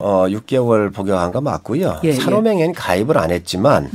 어 6개월 복역한 거 맞고요. 예, 예. 산호맹에는 가입을 안 했지만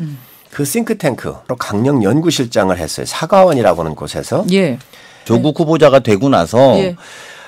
그 싱크탱크로 강령 연구실장을 했어요. 사과원이라고 하는 곳에서 예. 조국 후보자가 되고 나서 예.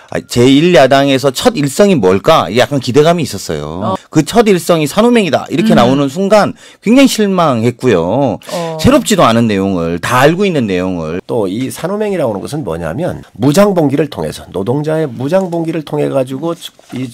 아, 제1야당에서 첫 일성이 뭘까? 약간 기대감이 있었어요. 그첫 일성이 산호맹이다. 이렇게 나오는 순간 굉장히 실망했고요. 음. 어. 새롭지도 않은 내용을 다 알고 있는 내용을 또 이 산호맹이라고 하는 것은 뭐냐면 무장봉기를 통해서 노동자의 무장봉기를 통해 가지고 이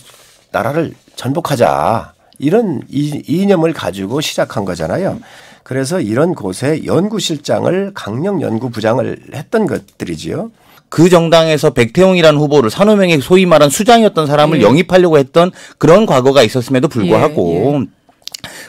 나라를 전복하자 이런 이, 이념을 가지고 시작한 거잖아요. 그래서 이런 곳에 연구실장을 강령 연구부장을 했던 것들이지요. 그 정당에서 백태용이라는 후보를 산호맹의 소위 말한 수장이었던 사람을 예. 영입하려고 했던 그런 과거가 있었음에도 불구하고 예,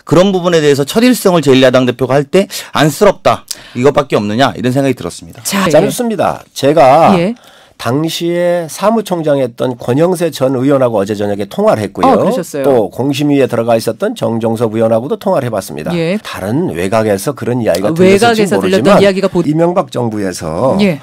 그런 부분에 대해서 첫 일성을 제1야당 대표가 할 때 안쓰럽다. 이것밖에 없느냐 이런 생각이 들었습니다. 자, 예. 짧습니다. 제가 예. 당시에 사무총장했던 권영세 전 의원하고 어제 저녁에 통화를 했고요. 어. 또 공심위에 들어가 있었던 정정섭 의원하고도 통화를 해봤습니다. 예. 다른 외곽에서 그런 이야기가 아, 들렸을지 모르지만 이야기가 보- 이명박 정부에서 예.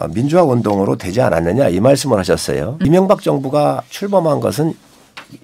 어, 민주화 운동으로 되지 않았느냐 이 말씀을 하셨어요. 음. 이명박 정부가 출범한 것은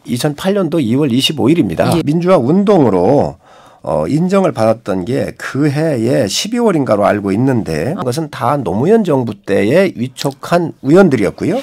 2008년도 2월 25일입니다. 예. 민주화 운동으로 어, 인정을 받았던 게 그 해에 12월인가로 알고 있는데 그것은 다 노무현 정부 때에 위촉한 의원들이었고요.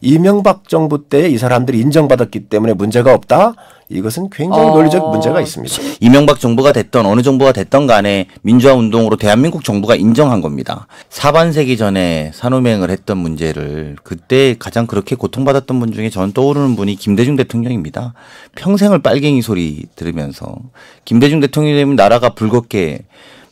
이명박 정부 때에 이 사람들이 인정받았기 때문에 문제가 없다. 이것은 굉장히 어. 논리적 문제가 있습니다. 이명박 정부가 됐던 어느 정부가 됐던 간에 민주화 운동으로 대한민국 정부가 인정한 겁니다. 사반세기 전에 산호맹을 했던 문제를 그때 가장 그렇게 고통받았던 분 중에 전 떠오르는 분이 김대중 대통령입니다. 평생을 빨갱이 소리 들으면서 김대중 대통령이 되면 나라가 불겁게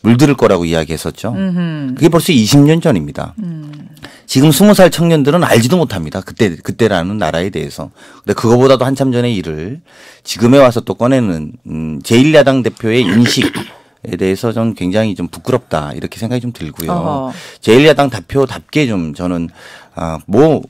물들을 거라고 이야기했었죠. 그게 벌써 20년 전입니다. 지금 20살 청년들은 알지도 못합니다. 그때 그때라는 나라에 대해서. 근데 그거보다도 한참 전의 일을 지금에 와서 또 꺼내는 음, 제1야당 대표의 인식 에 대해서 전 굉장히 좀 부끄럽다 이렇게 생각이 좀 들고요. 어허. 제1야당 대표답게 좀 저는 아뭐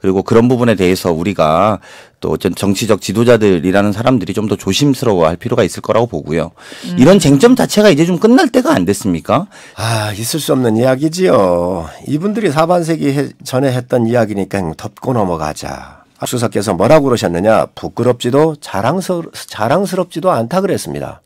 그리고 그런 부분에 대해서 우리가 또 어떤 정치적 지도자들이라는 사람들이 좀 더 조심스러워 할 필요가 있을 거라고 보고요. 이런 쟁점 자체가 이제 좀 끝날 때가 안 됐습니까? 아, 있을 수 없는 이야기지요. 이분들이 사반세기 해- 전에 했던 이야기니까 덮고 넘어가자. 수석께서 뭐라고 그러셨느냐? 부끄럽지도 자랑스러, 자랑스럽지도 않다 그랬습니다.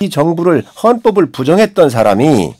이 정부를 헌법을 부정했던 사람이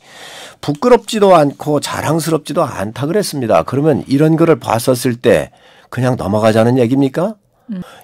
부끄럽지도 않고 자랑스럽지도 않다 그랬습니다. 그러면 이런 거를 봤었을 때 그냥 넘어가자는 얘기입니까?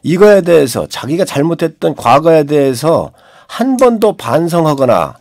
이거에 대해서 자기가 잘못했던 과거에 대해서 한 번도 반성하거나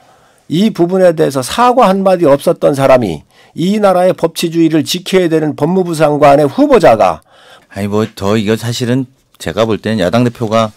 이 부분에 대해서 사과 한마디 없었던 사람이 이 나라의 법치주의를 지켜야 되는 법무부 장관의 후보자가 아니 뭐 더 이거 사실은 제가 볼 때는 야당 대표가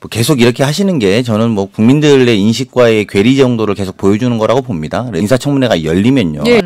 뭐 계속 이렇게 하시는 게 저는 뭐 국민들의 인식과의 괴리 정도를 계속 보여주는 거라고 봅니다. 인사청문회가 열리면요. 예.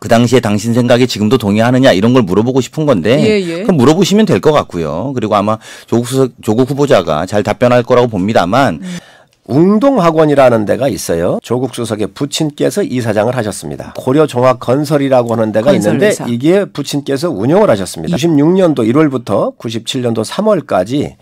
그 당시에 당신 생각에 지금도 동의하느냐 이런 걸 물어보고 싶은 건데 예, 예. 그럼 물어보시면 될 것 같고요. 그리고 아마 조국 수석, 조국 후보자가 잘 답변할 거라고 봅니다만 음. 웅동학원이라는 데가 있어요. 조국 수석의 부친께서 이사장을 하셨습니다. 고려종합건설이라고 하는 데가 있는데 건설회사. 이게 부친께서 운영을 하셨습니다. 96년도 1월부터 97년도 3월까지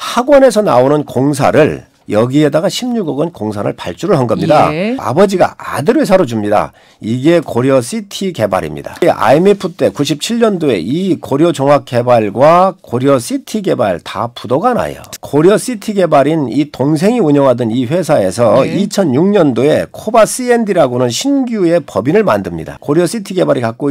학원에서 나오는 공사를 여기에다가 16억 원 공사를 발주를 한 겁니다. 예. 아버지가 아들을 사로줍니다. 이게 고려 시티 개발입니다. IMF 때 97년도에 이 고려 종합 개발과 고려 시티 개발 다 부도가 나요. 고려 시티 개발인 이 동생이 운영하던 이 회사에서 예. 2006년도에 코바 C&D라고는 신규의 법인을 만듭니다. 고려 시티 개발이 갖고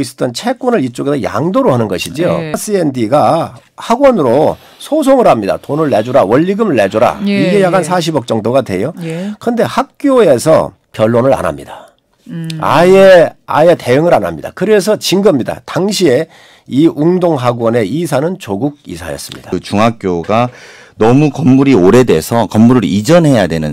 있었던 채권을 이쪽에다 양도로 하는 것이죠. 예. C&D가 학원으로 소송을 합니다. 돈을 내주라, 원리금을 내주라. 예. 이게 약간 예. 사실. 130억 정도가 돼요. 예. 그런데 예. 학교에서 변론을 안 합니다. 음. 아예 아예 대응을 안 합니다. 그래서 진 겁니다. 당시에 이 웅동학원의 이사는 조국 이사였습니다. 그 중학교가 너무 건물이 오래돼서 건물을 이전해야 되는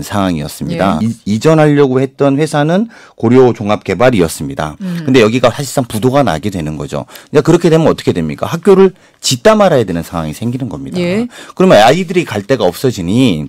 상황이었습니다. 예. 이, 전하려고 했던 회사는 고려 종합개발이었습니다. 음. 근데 여기가 사실상 부도가 나게 되는 거죠. 그러니까 그렇게 되면 어떻게 됩니까? 학교를 짓다 말아야 되는 상황이 생기는 겁니다. 예. 그러면 아이들이 갈 데가 없어지니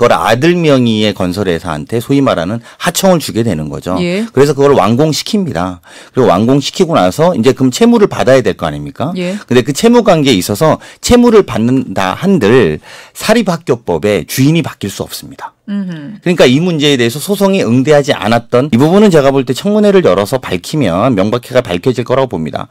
그걸 아들 명의의 건설회사한테 소위 말하는 하청을 주게 되는 거죠. 예. 그래서 그걸 완공시킵니다. 그리고 완공시키고 나서 이제 그럼 채무를 받아야 될 거 아닙니까? 예. 근데 그 채무 관계에 있어서 채무를 받는다 한들 사립학교법에 주인이 바뀔 수 없습니다. 음흠. 그러니까 이 문제에 대해서 소송이 응대하지 않았던 이 부분은 제가 볼 때 청문회를 열어서 밝히면 명백히가 밝혀질 거라고 봅니다.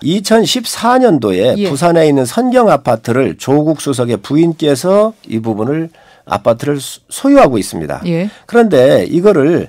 2014년도에 예. 부산에 있는 선경 아파트를 조국 수석의 부인께서 이 부분을 아파트를 수- 소유하고 있습니다. 예. 그런데 이거를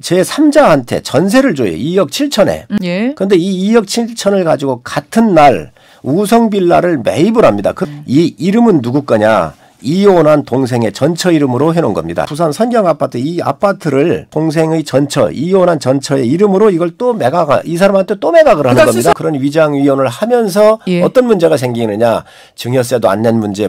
제 3자한테 전세를 줘요. 2억 7천에. 예. 그런데 이 2억 7천을 가지고 같은 날 우성 빌라를 매입을 합니다. 그 이 이름은 누구 거냐? 이혼한 동생의 전처 이름으로 해놓은 겁니다. 부산 선경 아파트 이 아파트를 동생의 전처 이혼한 전처의 이름으로 이걸 또 매각 이 사람한테 또 매각을 하는 겁니다. 그런 위장 위원을 하면서 예. 어떤 문제가 생기느냐? 증여세도 안 낸 문제,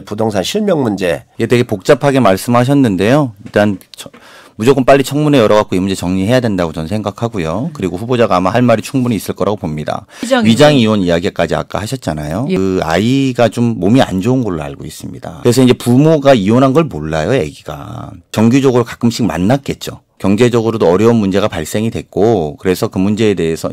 부동산 실명 문제, 이게 되게 복잡하게 말씀하셨는데요. 일단 저- 무조건 빨리 청문회 열어갖고 이 문제 정리해야 된다고 저는 생각하고요. 그리고 후보자가 아마 할 말이 충분히 있을 거라고 봅니다. 위장 위장 이혼 이야기까지 아까 하셨잖아요. 예. 그 아이가 좀 몸이 안 좋은 걸로 알고 있습니다. 그래서 이제 부모가 이혼한 걸 몰라요, 아기가. 정기적으로 가끔씩 만났겠죠. 경제적으로도 어려운 문제가 발생이 됐고 그래서 그 문제에 대해서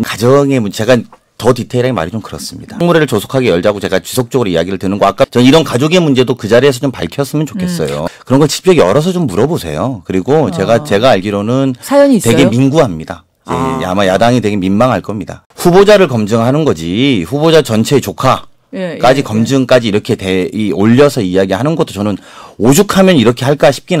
가정의 문제 제가 더 디테일하게 말이 좀 그렇습니다. 청문회를 조속하게 열자고 제가 지속적으로 이야기를 드는 거 아까 전 이런 가족의 문제도 그 자리에서 좀 밝혔으면 좋겠어요. 그런 걸 직접 열어서 좀 물어보세요. 그리고 제가 제가 알기로는 사연이 있어요? 되게 민구합니다. 예, 아. 아마 야당이 되게 민망할 겁니다. 후보자를 검증하는 거지 후보자 전체의 조카 예, 예, 까지 예. 검증까지 이렇게 대, 이 올려서 이야기하는 것도 저는 오죽하면 이렇게 할까 싶긴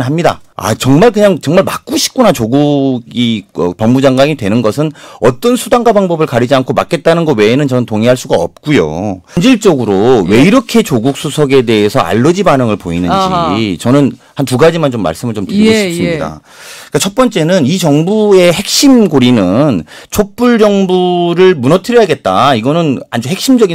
합니다. 아 정말 그냥 정말 맞고 싶구나 조국이 어, 법무장관이 되는 것은 어떤 수단과 방법을 가리지 않고 맞겠다는 것 외에는 저는 동의할 수가 없고요. 본질적으로 왜 이렇게 조국 수석에 대해서 알러지 반응을 보이는지 예. 아하. 저는 한 두 가지만 좀 말씀을 좀 드리고 예, 싶습니다. 그러니까 첫 번째는 이 정부의 핵심 고리는 촛불 정부를 무너뜨려야겠다. 이거는 아주 핵심적인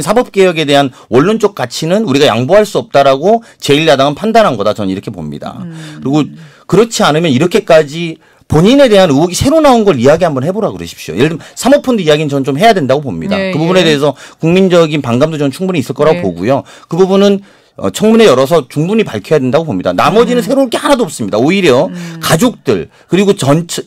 사법 개혁에 대한 원론적 가치는 우리가 양보할 수 없다라고 제1야당은 판단한 거다. 저는 이렇게 봅니다. 음. 그리고 그렇지 않으면 이렇게까지 본인에 대한 의혹이 새로 나온 걸 이야기 한번 해보라 그러십시오. 예를 들면 사모펀드 이야기는 저는 좀 해야 된다고 봅니다. 예, 그 부분에 예. 대해서 국민적인 반감도 저는 충분히 있을 거라고 예. 보고요. 그 부분은 어, 청문회 열어서 충분히 밝혀야 된다고 봅니다. 나머지는 음. 새로울 게 하나도 없습니다. 오히려 가족들 그리고 전처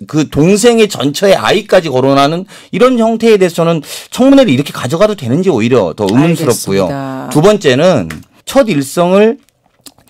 그 동생의 전처의 아이까지 거론하는 이런 형태에 대해서 저는 청문회를 이렇게 가져가도 되는지 오히려 더 의문스럽고요. 알겠습니다. 두 번째는 첫 일성을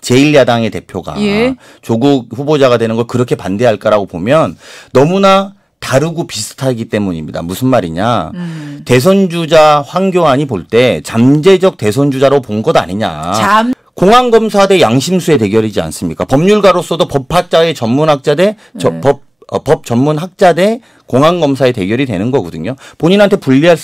제1야당의 대표가 예. 조국 후보자가 되는 걸 그렇게 반대할까라고 보면 너무나 다르고 비슷하기 때문입니다. 무슨 말이냐. 음. 대선 주자 황교안이 볼 때 잠재적 대선 주자로 본 것 아니냐. 잠 공안검사 대 양심수의 대결이지 않습니까? 법률가로서도 법학자의 전문학자 대 저- 네. 법, 어, 법 전문 학자 대 공안 검사의 대결이 되는 거거든요. 본인한테 불리할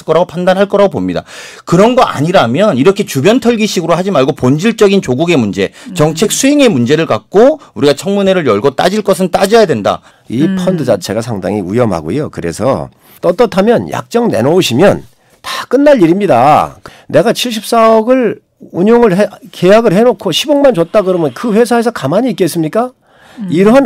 거라고 판단할 거라고 봅니다. 그런 거 아니라면 이렇게 주변 털기식으로 하지 말고 본질적인 조국의 문제, 음. 정책 수행의 문제를 갖고 우리가 청문회를 열고 따질 것은 따져야 된다. 이 음. 펀드 자체가 상당히 위험하고요. 그래서 떳떳하면 약정 내놓으시면 다 끝날 일입니다. 내가 74억을 운용을 해, 계약을 해놓고 10억만 줬다 그러면 그 회사에서 가만히 있겠습니까? 음. 이러한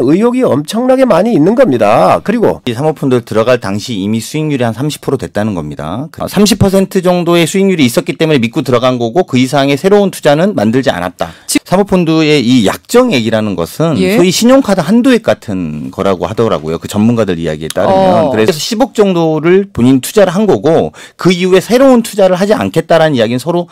의혹이 엄청나게 많이 있는 겁니다. 그리고 이 사모펀드 들어갈 당시 이미 수익률이 한 30% 됐다는 겁니다. 그30% 정도의 수익률이 있었기 때문에 믿고 들어간 거고 그 이상의 새로운 투자는 만들지 않았다. 지- 사모펀드의 이 약정액이라는 것은 예. 소위 신용카드 한도액 같은 거라고 하더라고요. 그 전문가들 이야기에 따르면. 어. 그래서 10억 정도를 본인 투자를 한 거고 그 이후에 새로운 투자를 하지 않겠다라는 이야기는 서로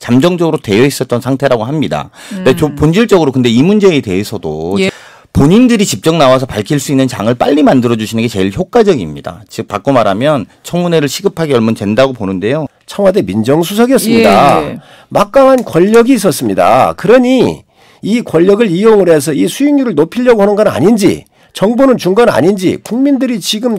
잠정적으로 되어 있었던 상태라고 합니다. 근데 저 본질적으로 근데 이 문제에 대해서도 예. 본인들이 직접 나와서 밝힐 수 있는 장을 빨리 만들어 주시는 게 제일 효과적입니다. 즉 바꿔 말하면 청문회를 시급하게 열면 된다고 보는데요. 청와대 민정수석이었습니다. 예. 막강한 권력이 있었습니다. 그러니 이 권력을 이용을 해서 이 수익률을 높이려고 하는 건 아닌지 정부는 준 건 아닌지 국민들이 지금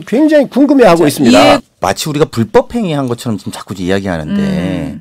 굉장히 궁금해하고 있습니다. 예. 마치 우리가 불법 행위한 것처럼 지금 자꾸 이야기하는데 음.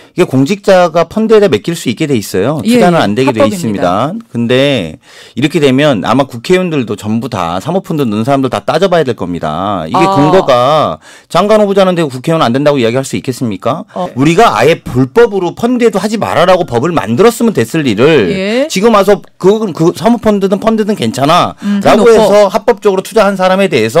이게 공직자가 펀드에다 맡길 수 있게 돼 있어요. 예, 투자는 예. 안 되게 돼 합법입니다. 있습니다. 근데 이렇게 되면 아마 국회의원들도 전부 다 사모펀드 넣는 사람들 다 따져봐야 될 겁니다. 이게 아. 근거가 장관 후보자는 되고 국회의원 안 된다고 이야기할 수 있겠습니까? 어. 우리가 아예 불법으로 펀드에도 하지 말아라고 법을 만들었으면 됐을 일을 예. 지금 와서 그건 그 사모펀드든 펀드든 괜찮아. 음, 라고. 해서 합법적으로 투자한 사람에 대해서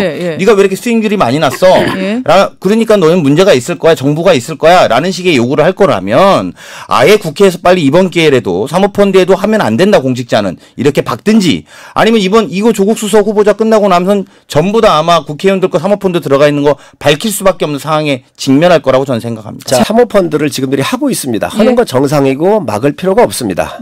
예, 예. 네가 왜 이렇게 수익률이 많이 났어? 예. 라, 그러니까 너는 문제가 있을 거야. 정부가 있을 거야. 라는 식의 요구를 할 거 라면 아예 국회에서 빨리 이번 기회에도 사모펀드에도 하면 안 된다. 공직자는 이렇게 박든지 아니면 이번 이거 조국 수석 후보자 끝나고 나면 전부 다 아마 국회의원들 거 사모펀드 들어가 있는 거 밝힐 수밖에 없는 상황에 직면할 거라고 저는 생각합니다. 자, 사모펀드를 지금들이 하고 있습니다. 하는 예. 건 정상이고 막을 필요가 없습니다.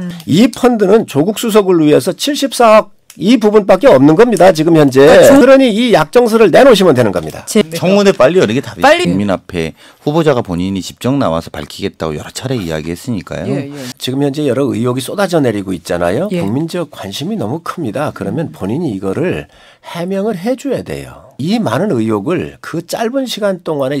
이 펀드는 조국 수석을 위해서 74억 이 부분밖에 없는 겁니다. 지금 현재. 조- 그러니 이 약정서를 내놓으시면 되는 겁니다. 제 청문회 빨리 열는 게 답이죠. 빨리- 국민 앞에 후보자가 본인이 직접 나와서 밝히겠다고 여러 차례 이야기했으니까요. 예, 예. 지금 현재 여러 의혹이 쏟아져 내리고 있잖아요. 예. 국민적 관심이 너무 큽니다. 그러면 본인이 이거를 해명을 해줘야 돼요. 이 많은 의혹을 그 짧은 시간 동안에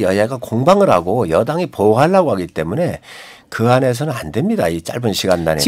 여야가 공방을 하고 여당이 보호하려고 하기 때문에 그 안에서는 안 됩니다. 이 짧은 시간 단에.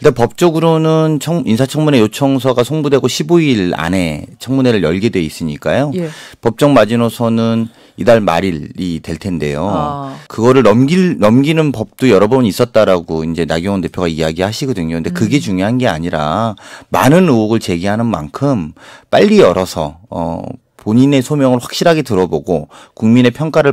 일단 법적으로는 청- 인사청문회 요청서가 송부되고 15일 안에 청문회를 열게 돼 있으니까요. 예. 법적 마지노선은 이달 말일이 될 텐데요. 아. 그거를 넘길 넘기는 법도 여러 번 있었다라고 이제 나경원 대표가 이야기하시거든요. 근데 음. 그게 중요한 게 아니라 많은 의혹을 제기하는 만큼 빨리 열어서 어 본인의 소명을 확실하게 들어보고 국민의 평가를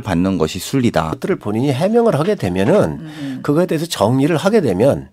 받는 것이 순리다. 것들을 본인이 해명을 하게 되면은 음. 그거에 대해서 정리를 하게 되면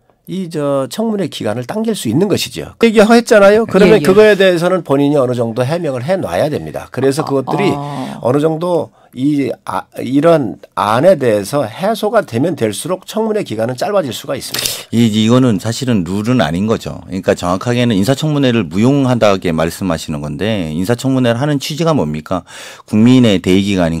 이 저 청문회 기간을 당길 수 있는 것이죠. 그 얘기했잖아요. 그러면 예, 예. 그거에 대해서는 본인이 어느 정도 해명을 해 놔야 됩니다. 그래서 그것들이 아. 어느 정도 이 아, 이런 안에 대해서 해소가 되면 될수록 청문회 기간은 짧아질 수가 있습니다. 이 이거는 사실은 룰은 아닌 거죠. 그러니까 정확하게는 인사청문회를 무용하다게 말씀하시는 건데 인사청문회를 하는 취지가 뭡니까? 국민의 대의 기관인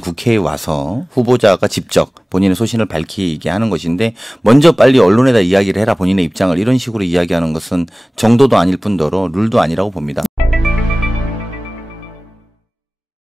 국회에 와서 후보자가 직접 본인의 소신을 밝히게 하는 것인데 먼저 빨리 언론에다 이야기를 해라 본인의 입장을 이런 식으로 이야기하는 것은 정도도 아닐 뿐더러 룰도 아니라고 봅니다.